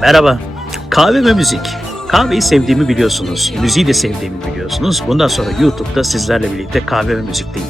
Merhaba. Kahve ve müzik. Kahveyi sevdiğimi biliyorsunuz. Müziği de sevdiğimi biliyorsunuz. Bundan sonra YouTube'da sizlerle birlikte kahve ve müzikteyim.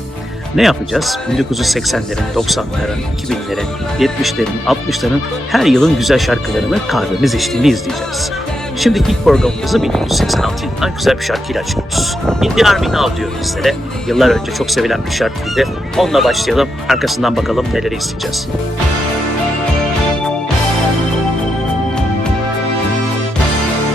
Ne yapacağız? 1980'lerin, 90'ların, 2000'lerin, 70'lerin, 60'ların her yılın güzel şarkılarını kahvemiz eşliğinde izleyeceğiz. Şimdi ilk programımızı 1986 yılından güzel bir şarkıyla açıyoruz. In the Army Now diyor bizlere. Yıllar önce çok sevilen bir şarkıydı. Onunla başlayalım. Arkasından bakalım neleri isteyeceğiz.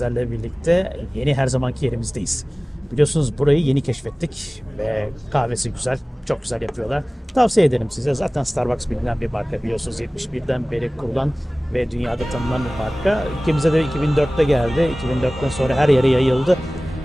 Sizlerle birlikte yeni her zamanki yerimizdeyiz. Biliyorsunuz burayı yeni keşfettik ve kahvesi güzel, çok güzel yapıyorlar. Tavsiye ederim size. Zaten Starbucks bilinen bir marka biliyorsunuz. 71'den beri kurulan ve dünyada tanınan bir marka. Ülkemize de 2004'te geldi. 2004'ten sonra her yere yayıldı.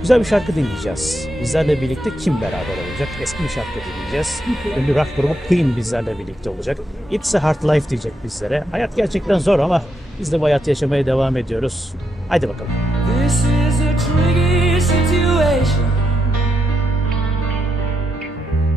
Güzel bir şarkı dinleyeceğiz. Bizlerle birlikte kim beraber olacak? Eski bir şarkı dinleyeceğiz. Ünlü rock grubu Queen bizlerle birlikte olacak. It's a hard life diyecek bizlere. Hayat gerçekten zor ama biz de bu hayatı yaşamaya devam ediyoruz. Haydi bakalım. This is a tricky situation.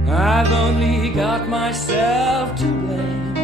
I've only got myself to blame.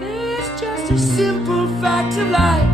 It's just a simple fact of life.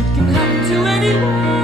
It can happen to anyone.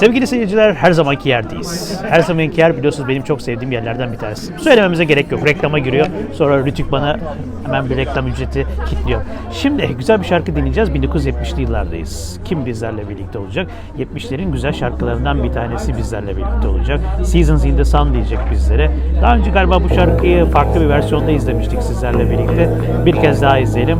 Sevgili seyirciler her zamanki yerdeyiz. Her zamanki yer biliyorsunuz benim çok sevdiğim yerlerden bir tanesi. Söylememize gerek yok. Reklama giriyor. Sonra Rütük bana hemen bir reklam ücreti kilitliyor. Şimdi güzel bir şarkı dinleyeceğiz. 1970'li yıllardayız. Kim bizlerle birlikte olacak? 70'lerin güzel şarkılarından bir tanesi bizlerle birlikte olacak. Seasons in the Sun diyecek bizlere. Daha önce galiba bu şarkıyı farklı bir versiyonda izlemiştik sizlerle birlikte. Bir kez daha izleyelim.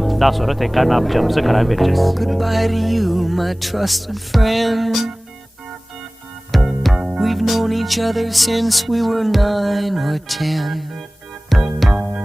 Daha sonra tekrar ne yapacağımıza karar vereceğiz. Goodbye to you, my trusted friend. Each other since we were nine or ten.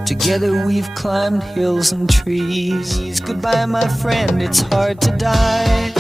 Together we've climbed hills and trees. Goodbye, my friend, it's hard to die.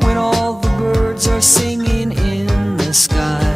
When all the birds are singing in the sky.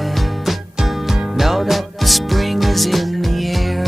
Now that the spring is in the air,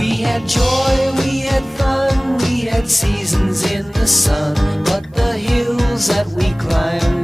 we had joy, we had fun, we had seasons in the sun. But the hills that we climbed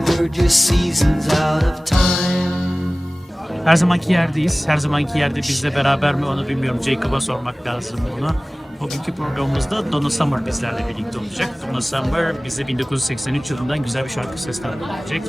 Her zamanki yerdeyiz. Her zamanki yerde bizle beraber mi onu bilmiyorum. Jacob'a sormak lazım bunu. Bugünkü programımızda Donna Summer bizlerle birlikte olacak. Donna Summer bize 1983 yılından güzel bir şarkı seslendirecek.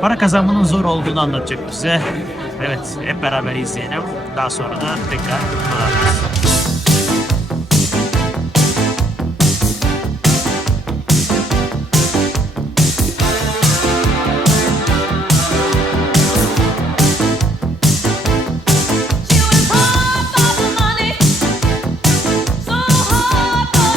Para kazanmanın zor olduğunu anlatacak bize. Evet, hep beraber izleyelim. Daha sonra da tekrar kullanırız.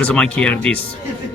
Her zamanki yerdeyiz.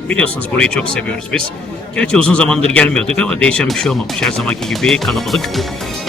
Biliyorsunuz burayı çok seviyoruz biz. Gerçi uzun zamandır gelmiyorduk ama değişen bir şey olmamış. Her zamanki gibi kalabalık.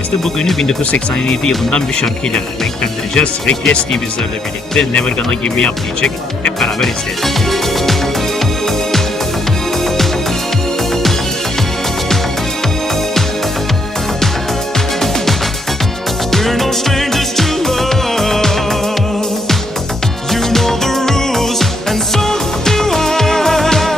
Biz de bugünü 1987 yılından bir şarkıyla renklendireceğiz. Rick Astley bizlerle birlikte Never Gonna Give Me Up diyecek. Hep beraber izleyelim.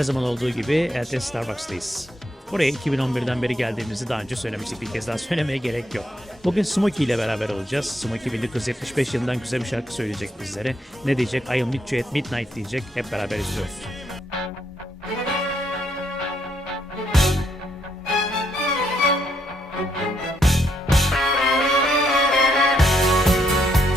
Her zaman olduğu gibi Eltes Starbucks'tayız. Buraya 2011'den beri geldiğimizi daha önce söylemiştik. Bir kez daha söylemeye gerek yok. Bugün Smokey ile beraber olacağız. Smokey 1975 yılından güzel bir şarkı söyleyecek bizlere. Ne diyecek? I will meet you at midnight diyecek. Hep beraber izliyoruz.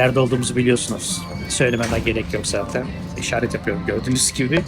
Nerede olduğumuzu biliyorsunuz. Söylememe gerek yok zaten. İşaret yapıyorum gördüğünüz gibi.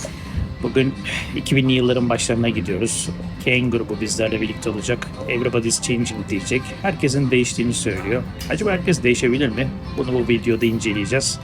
Bugün 2000'li yılların başlarına gidiyoruz. Kane grubu bizlerle birlikte olacak. Everybody's changing diyecek. Herkesin değiştiğini söylüyor. Acaba herkes değişebilir mi? Bunu bu videoda inceleyeceğiz.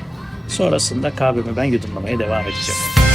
Sonrasında kahvemi ben yudumlamaya devam edeceğim.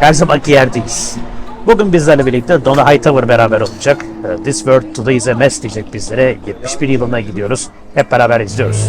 Her zamanki yerdeyiz. Bugün bizlerle birlikte Donna Hightower beraber olacak. Ee, This World Today is a Mess diyecek bizlere. 71 yılına gidiyoruz. Hep beraber izliyoruz.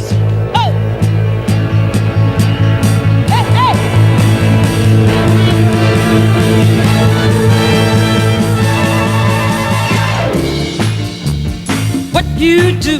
What you do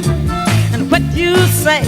and what you say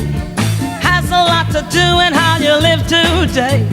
has a lot to do in how you live today.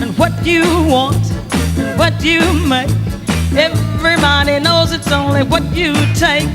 And what you want what you make. Everybody knows it's only what you take.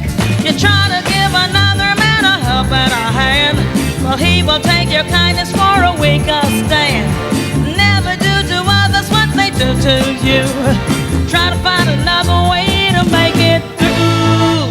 You try to give another man a helping a hand. Well, he will take your kindness for a weaker stand. Never do to others what they do to you. Try to find another way to make it through.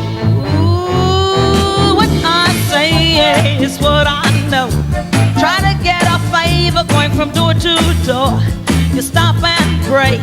What I say is what I know. Try to get a favor going from door to door. You stop and pray,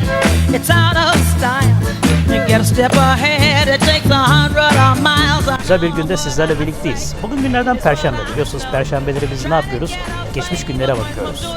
it's out of style. You get a step ahead, it takes a hundred miles. Güzel bir günde sizlerle birlikteyiz. Bugün günlerden Perşembe. Biliyorsunuz Perşembeleri biz ne yapıyoruz? Geçmiş günlere bakıyoruz.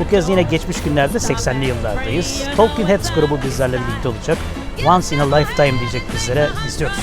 Bu kez yine geçmiş günlerde 80'li yıllardayız. Talking Heads grubu bizlerle birlikte olacak. Once in a Lifetime diyecek bizlere. İzliyoruz.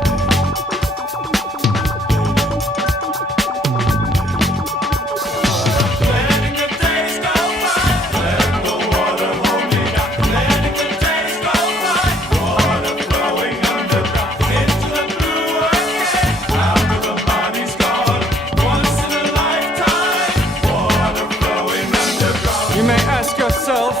Yourself,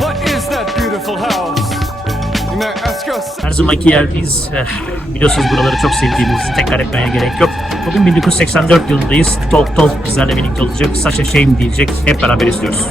what is that beautiful house? Her zamanki yerdeyiz. Eh, Biliyorsunuz buraları çok sevdiğimizi tekrar etmeye gerek yok. Bugün 1984 yılındayız. Talk Talk bizlerle birlikte olacak. Such a Shame diyecek. Hep beraber izliyoruz.